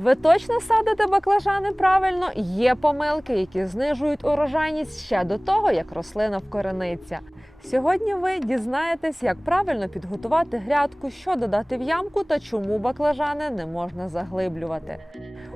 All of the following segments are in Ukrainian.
Ви точно садите баклажани правильно? Є помилки, які знижують урожайність ще до того, як рослина вкорениться. Сьогодні ви дізнаєтесь, як правильно підготувати грядку, що додати в ямку та чому баклажани не можна заглиблювати.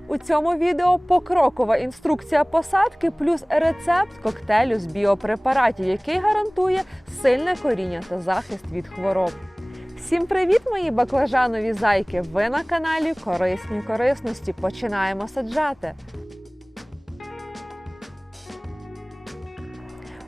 У цьому відео покрокова інструкція посадки плюс рецепт коктейлю з біопрепаратів, який гарантує сильне коріння та захист від хвороб. Всім привіт, мої баклажанові зайки! Ви на каналі Корисні корисності. Починаємо саджати.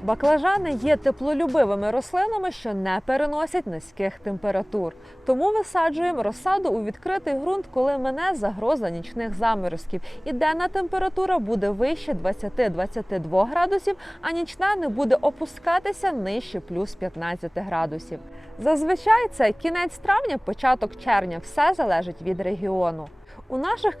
Баклажани є теплолюбивими рослинами, що не переносять низьких температур. Тому висаджуємо розсаду у відкритий ґрунт, коли мене загроза нічних заморозків. І денна температура буде вище 20-22 градусів, а нічна не буде опускатися нижче плюс 15 градусів. Зазвичай це кінець травня, початок червня. Все залежить від регіону. У наших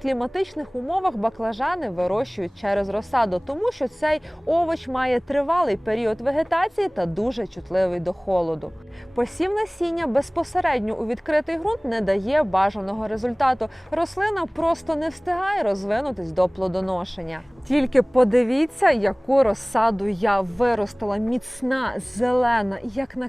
кліматичних умовах баклажани вирощують через розсаду, тому що цей овоч має тривалий період вегетації та дуже чутливий до холоду. Посів насіння безпосередньо у відкритий ґрунт не дає бажаного результату. Рослина просто не встигає розвинутись до плодоношення. Тільки подивіться, яку розсаду я виростила міцна, зелена, як на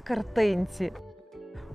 картинці.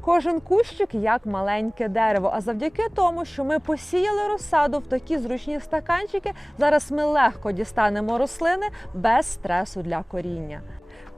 Кожен кущик як маленьке дерево. А завдяки тому, що ми посіяли розсаду в такі зручні стаканчики, зараз ми легко дістанемо рослини без стресу для коріння.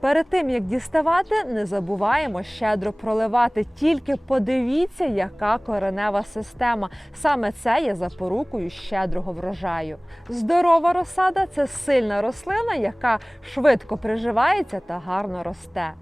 Перед тим як діставати, не забуваємо щедро проливати. Тільки подивіться, яка коренева система. Саме це є запорукою щедрого врожаю. Здорова розсада це сильна рослина, яка швидко приживається та гарно росте.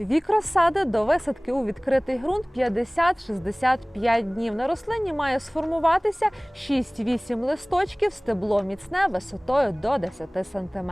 Вік розсади до висадки у відкритий ґрунт 50-65 днів. На рослині має сформуватися 6-8 листочків, стебло міцне висотою до 10 см.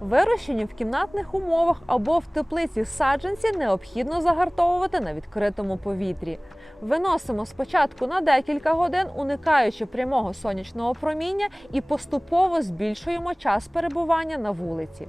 Вирощені в кімнатних умовах або в теплиці саджанці необхідно загартовувати на відкритому повітрі. Виносимо спочатку на декілька годин, уникаючи прямого сонячного проміння, і поступово збільшуємо час перебування на вулиці.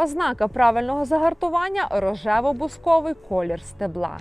Ознака правильного загартування рожево-бусковий колір стебла.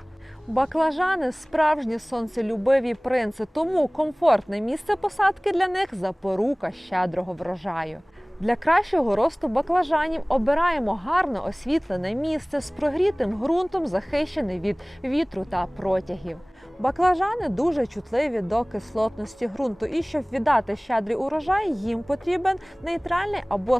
Баклажани справжні сонцелюбиві принци, тому комфортне місце посадки для них запорука щедрого врожаю. Для кращого росту баклажанів обираємо гарно освітлене місце з прогрітим ґрунтом, захищене від вітру та протягів. Баклажани дуже чутливі до кислотності ґрунту, і щоб віддати щедрий урожай, їм потрібен нейтральний або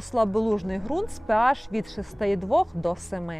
слаболужний ґрунт з pH від 6,2 до 7.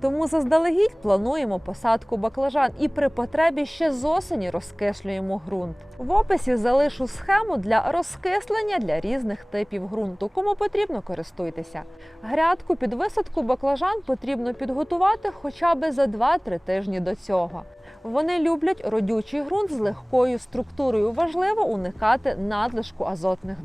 Тому заздалегідь плануємо посадку баклажан і при потребі ще з осені розкислюємо ґрунт. В описі залишу схему для розкислення для різних типів ґрунту. Кому потрібно, користуйтеся. Грядку під висадку баклажан потрібно підготувати хоча б за 2-3 тижні до цього. Вони люблять родючий ґрунт з легкою структурою. Важливо уникати надлишку азотних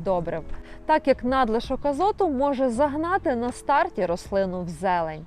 добрив, так як надлишок азоту може загнати на старті рослину в зелень.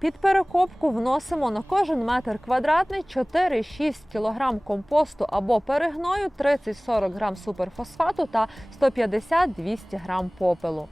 Під перекопку вносимо на кожен метр квадратний 4-6 кг компосту або перегною, 30-40 г суперфосфату та 150-200 г попелу.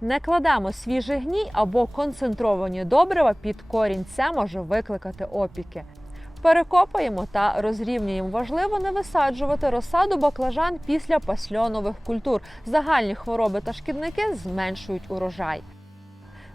Не кладемо свіжий гній або концентровані добрива під корінь. Це може викликати опіки. Перекопаємо та розрівнюємо. Важливо не висаджувати розсаду баклажан після пасльонових культур. Загальні хвороби та шкідники зменшують урожай.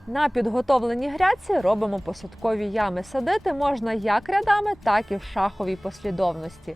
На підготовленій грядці робимо посадкові ями. Садити можна як рядами, так і в шаховій послідовності.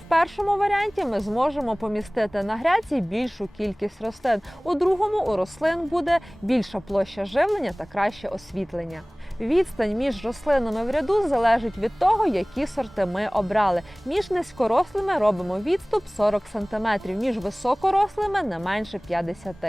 В першому варіанті ми зможемо помістити на грядці більшу кількість рослин. У другому у рослин буде більша площа живлення та краще освітлення. Відстань між рослинами в ряду залежить від того, які сорти ми обрали. Між низькорослими робимо відступ 40 см, між високорослими не менше 50 см.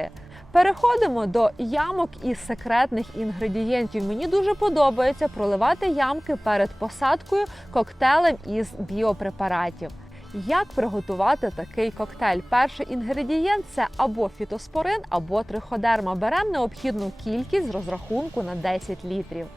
Переходимо до ямок із секретних інгредієнтів. Мені дуже подобається проливати ямки перед посадкою коктейлем із біопрепаратів. Як приготувати такий коктейль? Перший інгредієнт це або фітоспорин, або триходерма. Беремо необхідну кількість з розрахунку на 10 літрів.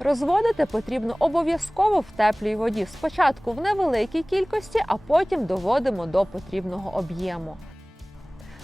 Розводити потрібно обов'язково в теплій воді. Спочатку в невеликій кількості, а потім доводимо до потрібного об'єму.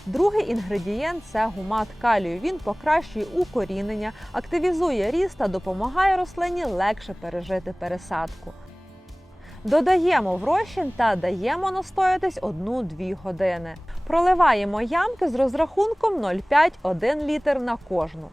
Другий інгредієнт це гумат калію. Він покращує укорінення, активізує ріст та допомагає рослині легше пережити пересадку. Додаємо в розчин та даємо настоятись 1-2 години. Проливаємо ямки з розрахунком 0,5-1 літр на кожну.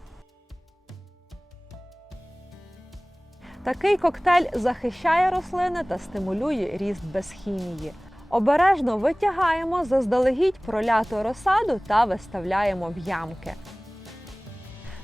Такий коктейль захищає рослини та стимулює ріст без хімії. Обережно витягаємо заздалегідь проляту розсаду та виставляємо в ямки.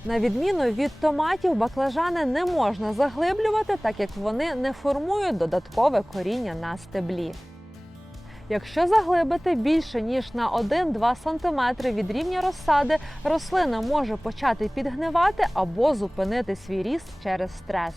На відміну від томатів, баклажани не можна заглиблювати, так як вони не формують додаткове коріння на стеблі. Якщо заглибити більше ніж на 1-2 см від рівня розсади, рослина може почати підгнивати або зупинити свій ріст через стрес.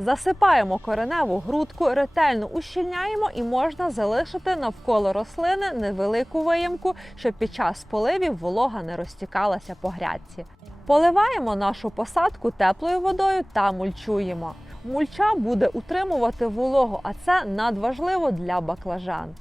Засипаємо кореневу грудку, ретельно ущільняємо і можна залишити навколо рослини невелику виямку, щоб під час поливів волога не розтікалася по грядці. Поливаємо нашу посадку теплою водою та мульчуємо. Мульча буде утримувати вологу, а це надважливо для баклажан.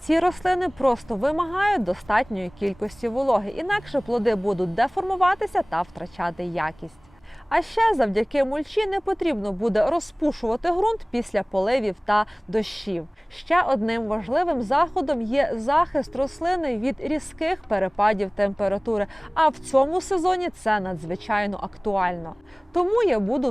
Ці рослини просто вимагають достатньої кількості вологи, інакше плоди будуть деформуватися та втрачати якість. А ще завдяки мульчі не потрібно буде розпушувати ґрунт після поливів та дощів. Ще одним важливим заходом є захист рослини від різких перепадів температури. А в цьому сезоні це надзвичайно актуально. Тому я буду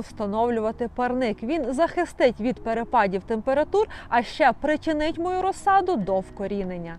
встановлювати парник. Він захистить від перепадів температур, а ще причинить мою розсаду до вкорінення.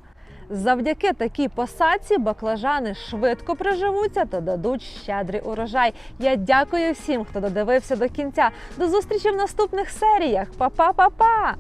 Завдяки такій посадці баклажани швидко приживуться та дадуть щедрий урожай. Я дякую всім, хто додивився до кінця. До зустрічі в наступних серіях. Па-па-па-па!